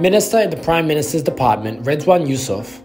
Minister in the Prime Minister's department, Redzuan Yusof,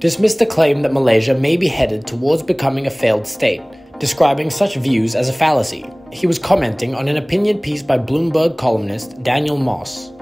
dismissed the claim that Malaysia may be headed towards becoming a failed state, describing such views as a fallacy. He was commenting on an opinion piece by Bloomberg columnist Daniel Moss,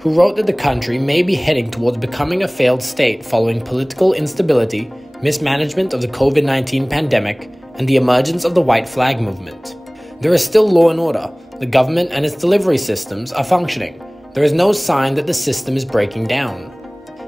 who wrote that the country may be heading towards becoming a failed state following political instability, mismanagement of the COVID 19 pandemic, and the emergence of the white flag movement. There is still law and order, the government and its delivery systems are functioning. There is no sign that the system is breaking down.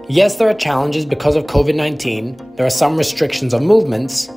Yes, there are challenges because of COVID 19, there are some restrictions on movements,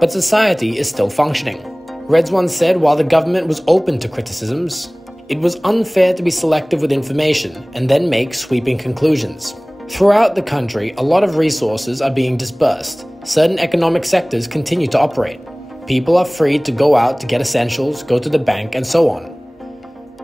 but society is still functioning. Redzuan said while the government was open to criticisms, it was unfair to be selective with information and then make sweeping conclusions. Throughout the country, a lot of resources are being dispersed. Certain economic sectors continue to operate. People are free to go out to get essentials, go to the bank, and so on.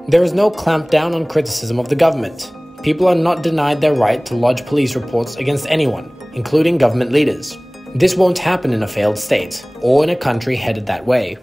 There is no clampdown on criticism of the government. People are not denied their right to lodge police reports against anyone, including government leaders. This won't happen in a failed state, or in a country headed that way.